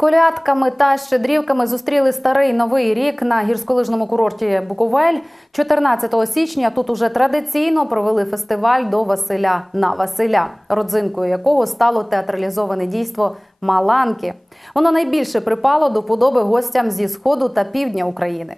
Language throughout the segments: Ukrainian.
Колядками та щедрівками зустріли старий новий рік на гірськолижному курорті Буковель. 14 січня тут уже традиційно провели фестиваль до Василя на Василя, родзинкою якого стало театралізоване дійство Маланки. Воно найбільше припало до подоби гостям зі сходу та півдня України.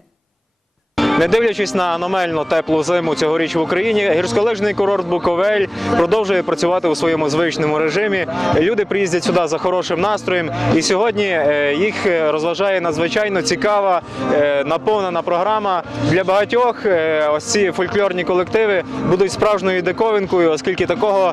Не дивлячись на аномально теплу зиму цьогоріч в Україні, гірськолижний курорт Буковель продовжує працювати у своєму звичному режимі. Люди приїздять сюди за хорошим настроєм, і сьогодні е, їх розважає надзвичайно цікава, е, наповнена програма. Для багатьох е, ось ці фольклорні колективи будуть справжньою диковинкою, оскільки такого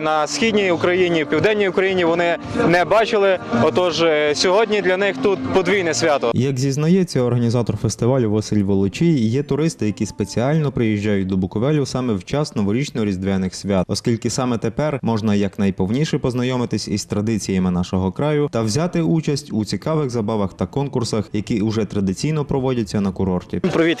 на східній Україні, в південній Україні вони не бачили. Отож, сьогодні для них тут подвійне свято. Як зізнається організатор фестивалю Василь Волочій, є туристи, які спеціально приїжджають до Буковелю саме в час новорічно-різдвяних свят, оскільки саме тепер можна якнайповніше познайомитись із традиціями нашого краю та взяти участь у цікавих забавах та конкурсах, які уже традиційно проводяться на курорті. Привіт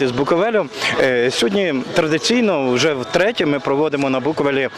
із Буковелю. Е, Сьогодні традиційно, вже втретє, ми проводимо на Буковелі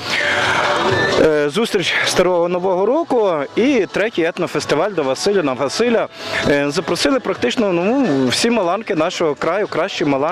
е, зустріч старого нового року і третій етнофестиваль до Василя на Василя. Е, Запросили практично ну, всі маланки нашого краю, кращі маланки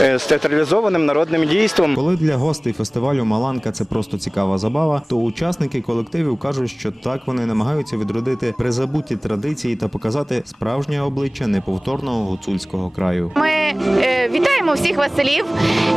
е, з театралізованим народним дійством. Коли для гостей фестивалю Маланка це просто цікава забава, то учасники колективів кажуть, що так вони намагаються відродити призабуті традиції та показати справжнє обличчя неповторного гуцульського краю. Ми е, вітаємо всіх Василів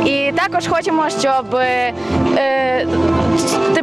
і також хочемо, щоб е,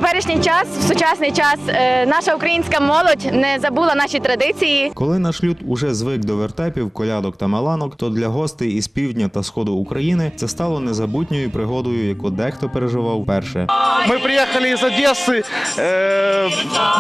теперішній час, в сучасний час, е, наша українська молодь не забула наші традиції. Коли наш люд уже звик до вертепів, колядок та маланок, то для гостей із півдня та сходу України це стало незабутньою пригодою, яку дехто переживав вперше. Мы приехали из Одессы, э,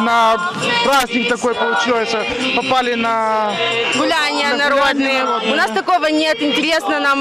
на праздник такой получился, попали на... гуляния На народные. гуляния народные, У нас да. такого нет. Интересно нам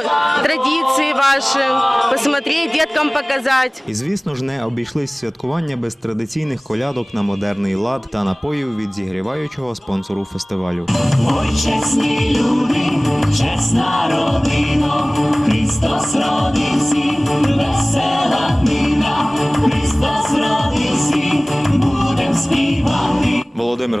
традиции ваши посмотреть, деткам показать. І звісно ж, не обійшлись святкування без традиційних колядок на модерний лад та напоїв від зігріваючого спонсору фестивалю. Ой, чесні люди, чесна родина, Христос родився, весела днина, Христос родився, будем співати. Володимир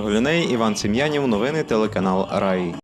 Голюней, Іван Сім'янів. Новини телеканал Раї.